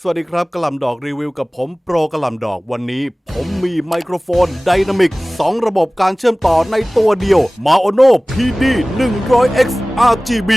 สวัสดีครับกระหลำดอกรีวิวกับผมโปรกระหลำดอกวันนี้ ผมมีไมโครโฟนไดนามิก 2 ระบบการเชื่อมต่อในตัวเดียว Maono PD 100X RGB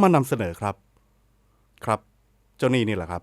มานำเสนอครับ ครับ เจ้านี่นี่แหละครับ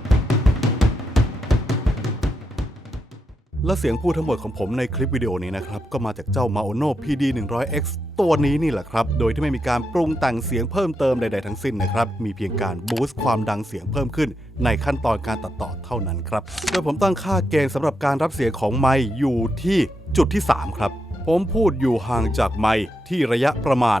และเสียงพูดทั้งหมดของผมในคลิปวิดีโอนี้นะครับ ก็มาจากเจ้า Maono PD 100X ตัวนี้นี่แหละครับ โดยที่ไม่มีการปรุงแต่งเสียงเพิ่มเติมใดๆทั้งสิ้นนะครับ มีเพียงการบูสต์ความดังเสียงเพิ่มขึ้น ในขั้นตอนการตัดต่อเท่านั้นครับ โดยผมตั้งค่าเกณฑ์สำหรับการรับเสียงของไมค์อยู่ที่จุดที่ 3 ครับ ผมพูดอยู่ห่างจากไมค์ที่ระยะประมาณ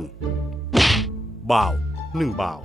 บ่าว1บ่าว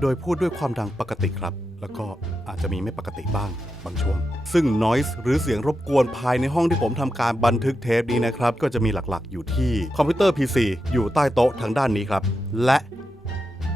โดยพูดด้วยความดังปกติครับ แล้วก็อาจจะมีไม่ปกติบ้างบางช่วง ซึ่ง noise หรือเสียงรบกวนภายในห้องที่ผมทำการบันทึกเทปนี้นะครับ ก็จะมีหลักๆ อยู่ที่คอมพิวเตอร์ PC อยู่ใต้โต๊ะทางด้านนี้ครับ และ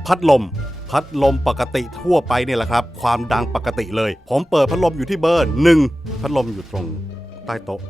พัดลมพัดลมปกติทั่วไปเนี่ยแหละครับ ความดังปกติเลย ผมเปิดพัดลมอยู่ที่เบอร์หนึ่งพัดลมอยู่ตรงใต้โต๊ะ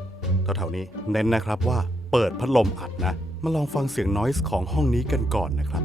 แถวๆนี้เน้นนะครับว่าเปิดพัดลมอัดนะ มาลองฟังเสียง noise ของห้องนี้กันก่อนนะครับ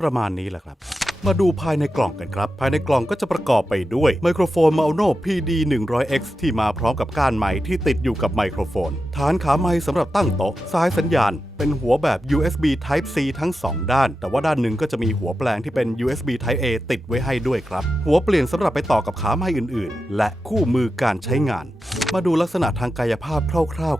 ประมาณนี้แหละครับมาดูภายในกล่องกันครับ ภายในกล่องก็จะประกอบไปด้วยไมโครโฟน Maono PD 100X ที่มาพร้อมกับก้านไม้ที่ติดอยู่กับไมโครโฟน ฐานขาไม้สำหรับตั้งโต๊ะสายสัญญาณ เป็นหัวแบบ USB Type C ทั้ง 2 ด้าน แต่ว่าด้านหนึ่งก็จะมีหัวแปลงที่เป็น USB Type A ติดไว้ให้ด้วยครับ หัวเปลี่ยนสำหรับไปต่อกับขาไม้อื่นๆ และคู่มือการใช้งาน มาดูลักษณะทางกายภาพคร่าว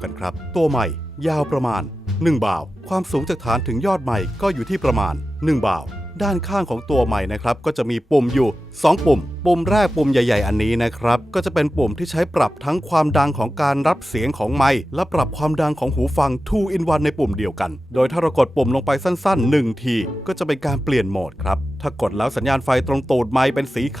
ๆกันครับ ตัวใหม่ ยาวประมาณ 1 บ่าว ความสูงจากฐานถึงยอดใหม่ก็อยู่ที่ประมาณ 1 บ่าว ด้านข้างของตัวใหม่นะครับก็จะมีปุ่มอยู่ 2 ปุ่ม ปุ่มแรกปุ่มใหญ่ ๆ อันนี้นะครับก็จะเป็นปุ่มที่ใช้ปรับทั้งความดังของการรับเสียงของไมค์และปรับความดังของหูฟัง 2 in 1ในปุ่มเดียวกัน โดยถ้าเรากดปุ่มลงไปสั้น ๆ 1 ที ก็จะเป็นการเปลี่ยนโหมดครับถ้ากดแล้วสัญญาณไฟตรงตูดไมค์เป็นสีข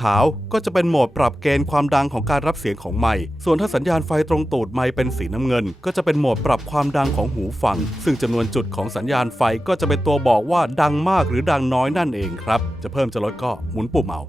าว ก็จะเป็นโหมดปรับเกณฑ์ความดังของการรับเสียงของไมค์ส่วนถ้าสัญญาณไฟตรงตูดไมค์เป็นสีน้ำเงิน ก็จะเป็นโหมดปรับความดังของหูฟัง ซึ่งจำนวนจุดของสัญญาณไฟก็จะเป็นตัวบอกว่าดังมากหรือดังน้อยนั่นเองครับ จะเพิ่มจะลดก็หมุนปุ่มเอา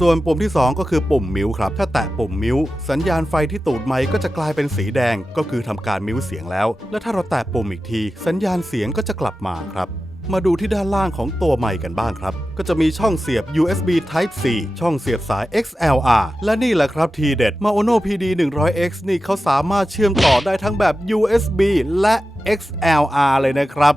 ส่วนปุ่มที่ 2 ก็คือปุ่มมิวครับ ถ้าแตะปุ่มมิวสัญญาณไฟที่ตูดไมค์ก็จะกลายเป็นสีแดง ก็คือทำการมิวเสียงแล้ว และถ้าเราแตะปุ่มอีกที สัญญาณเสียงก็จะกลับมาครับ มาดูที่ด้านล่างของตัวไมค์กันบ้างครับ ก็จะมีช่องเสียบ USB Type C ช่องเสียบสาย XLR และนี่แหละครับทีเด็ด Maono PD 100X นี่เขาสามารถเชื่อมต่อได้ทั้งแบบ USB และ XLR เลยนะครับ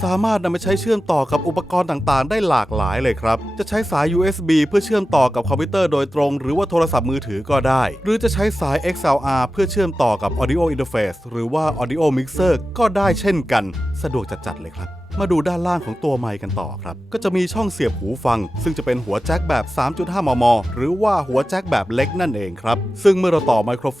สามารถนำไปใช้เชื่อมต่อกับอุปกรณ์ต่างๆ ได้หลากหลายเลยครับ จะใช้สาย USB เพื่อเชื่อมต่อกับคอมพิวเตอร์โดยตรง หรือว่าโทรศัพท์มือถือก็ได้ หรือจะใช้สาย XLR เพื่อเชื่อมต่อกับ Audio Interface หรือว่า Audio Mixer ก็ได้เช่นกัน สะดวกจัดๆเลยครับ มาดูด้านล่างของตัวไมค์กันต่อครับ ก็จะมีช่องเสียบหูฟัง ซึ่งจะเป็นหัวแจ็คแบบ 3.5 มม หรือว่าหัวแจ็คแบบเล็กนั่นเองครับ ซึ่งเมื่อเราต่อไมโครโฟ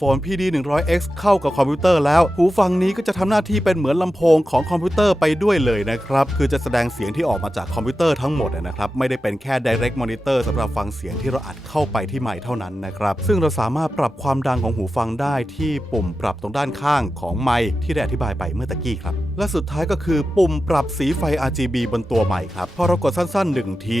น PD 100X เข้ากับคอมพิวเตอร์แล้ว หูฟังนี้ก็จะทำหน้าที่เป็นเหมือนลำโพงของคอมพิวเตอร์ไปด้วยเลยนะครับ คือจะแสดงเสียงที่ออกมาจากคอมพิวเตอร์ทั้งหมดนะครับ ไม่ได้เป็นแค่ direct monitor สำหรับฟังเสียงที่เราอัดเข้าไปที่ไมค์เท่านั้นนะครับ ซึ่งเราสามารถปรับความดังของหูฟังได้ที่ปุ่มปรับตรงด้านข้างของไมค์ที่ได้อธิบายไปเมื่อตะกี้ครับ และสุดท้ายก็คือปุ่มปรับสีีไฟ RGB บนตัวใหม่ครับ พอเรากดสั้นๆ 1 ที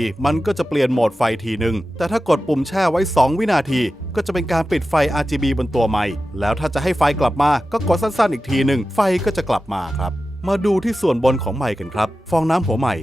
มันก็จะเปลี่ยนโหมดไฟทีหนึ่ง แต่ถ้ากดปุ่มแช่ไว้ 2 วินาที ก็จะเป็นการปิดไฟ RGB บนตัวใหม่ แล้วถ้าจะให้ไฟกลับมา ก็กดสั้นๆ อีกทีหนึ่ง ไฟก็จะกลับมาครับ มาดูที่ส่วนบนของใหม่กันครับ ฟองน้ำหัวใหม่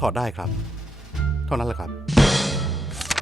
ถอดได้ครับ เท่านั้นแหละครับ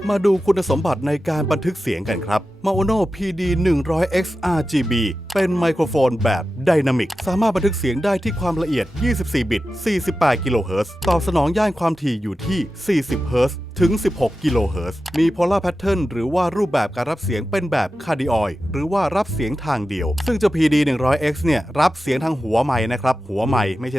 มาดูคุณสมบัติในการบันทึกเสียงกันครับ Maono PD 100X RGB เป็นไมโครโฟนแบบไดนามิก สามารถบันทึกเสียงได้ที่ความละเอียด 24 บิต 48 กิโลเฮิรตซ์ ตอบสนองย่านความถี่อยู่ที่ 40 เฮิรตซ์ ถึง 16 กิโลเฮิรตซ์ มี polar pattern หรือว่ารูปแบบการรับเสียงเป็นแบบคาร์ดิออยหรือว่ารับเสียงทางเดียว ซึ่งเจ้า PD 100X เนี่ยรับเสียงทางหัวไม้นะครับ หัวไม้ไม่ใช่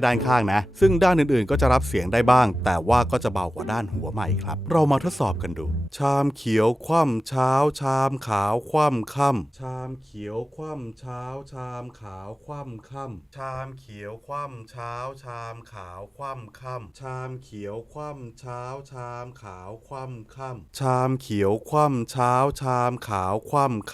ด้านข้างนะ ซึ่งด้านอื่นๆ ก็จะรับเสียงได้บ้าง แต่ว่าก็จะเบากว่าด้านหัวไม้ครับ เรามาทดสอบกันดู ชามเขียวคว่ำเช้า ชามขาวคว่ำค่ำชามเขียวคว่ำเช้า ชามขาวคว่ำค่ำชามเขียวคว่ำเช้า ชามขาวคว่ำค่ำชามเขียวคว่ำเช้า ชามขาววคว่ำค่ำชามเขียวคว่ำเช้า ชามขาวคว่ำ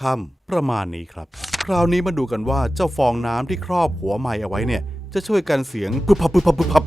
ค่ำประมาณนี้ครับ คราวนี้มาดูกันว่าเจ้าฟองน้ำที่ครอบหัวไม้เอาไว้เนี่ย จะช่วยกันเสียงพึบพับพึบพับพึบพับ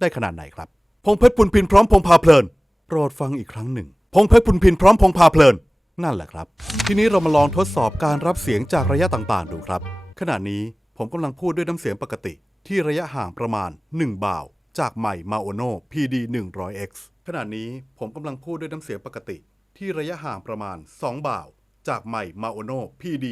ได้ขนาดไหนครับ พงเพชรพุนพินพร้อมพงพาเพลินโปรดฟังอีกครั้งหนึ่ง พงเพชรพุนพินพร้อมพงพาเพลิน นั่นแหละครับ ทีนี้เรามาลองทดสอบการรับเสียงจากระยะต่างๆ ดูครับ ขณะนี้ผมกำลังพูดด้วยน้ำเสียงปกติ ที่ระยะห่างประมาณ 1 บ่าว จากไมค์มาโอโน่ PD 100X ขณะนี้ผมกำลังพูดด้วยน้ำเสียงปกติที่ระยะห่างประมาณ 2 บ่าว จากไมค์มาโอโน่ PD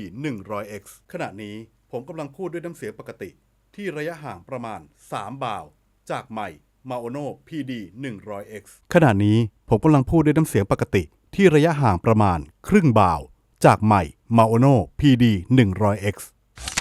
100X ขณะนี้ผมกำลังพูดด้วยน้ำเสียงปกติ ที่ระยะห่างประมาณ 3 บ่าว จากไมค์มาโอโน่ PD 100X ขณะนี้ผมกำลังพูดด้วยน้ำเสียงปกติ ที่ระยะห่างประมาณ ครึ่งบ่าว จากไมค์มาโอโน่ PD 100X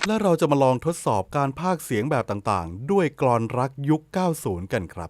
และเราจะมาลองทดสอบการพากเสียงแบบต่างๆ ด้วยกลอนรักยุค 90 กันครับ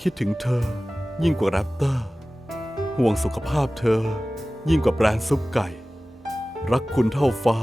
คิดถึงเธอ ยิ่งกว่าแรปเตอร์ ห่วงสุขภาพเธอ ยิ่งกว่าแบรนด์ซุปไก่ รักคุณเท่าฟ้า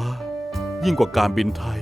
ยิ่งกว่าการบินไทย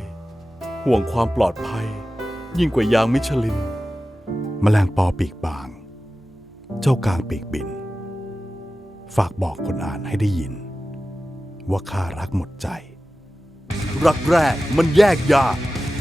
ห่วงความปลอดภัย ยิ่งกว่ายางมิชลิน แมลงปอปีกบาง เจ้ากลางปีกบิน ฝากบอกคนอ่านให้ได้ยิน ว่าข้ารักหมดใจ รักแรกมันแยกยาก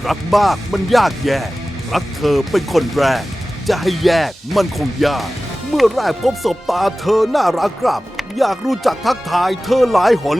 รักมากมันยากแยกรักเธอเป็นคนแรกจะให้แยกมันคงยาก เมื่อแรกพบศบตาเธอน่ารักกรับ อยากรู้จักทักทายเธอหลายหน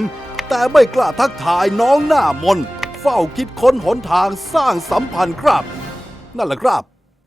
แต่ไม่กล้าทักทายน้องหน้ามน เฝ้าคิดค้นหนทางสร้างสัมพันธ์ครับ นั่นแหละครับ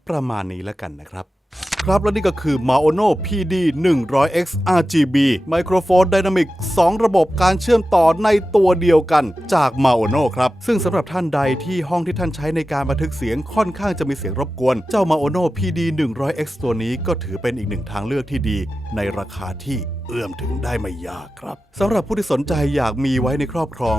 ประมาณนี้แล้วกันนะครับ ครับ และนี่ก็คือ Maono PD 100X RGB ไมโครโฟน Dynamic 2 ระบบการเชื่อมต่อในตัวเดียวกันจาก Maono ครับ ซึ่งสำหรับท่านใดที่ห้องที่ท่านใช้ในการบันทึกเสียงค่อนข้างจะมีเสียงรบกวน เจ้า Maono PD 100X ตัวนี้ก็ถือเป็นอีกหนึ่งทางเลือกที่ดีในราคาที่ เอื้อมถึงได้ไม่ยากครับสำหรับผู้ที่สนใจอยากมีไว้ในครอบครอง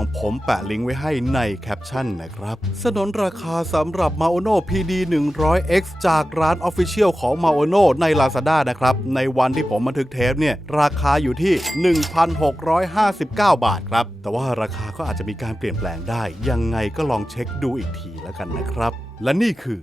ผมแปะลิงก์ไว้ให้ในแคปชั่นนะครับ สนนราคาสำหรับ Maono PD 100X จากร้าน Official ของ Maono ใน Lazada นะครับ ในวันที่ผมบันทึกเทปเนี่ย ราคาอยู่ที่ 1,659 บาทครับ แต่ว่าราคาก็อาจจะมีการเปลี่ยนแปลงได้ ยังไงก็ลองเช็คดูอีกทีแล้วกันนะครับ และนี่คือ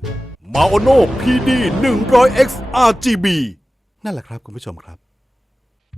Maono PD 100X RGB นั่นแหละครับคุณผู้ชมครับ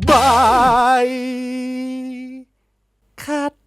บายคัด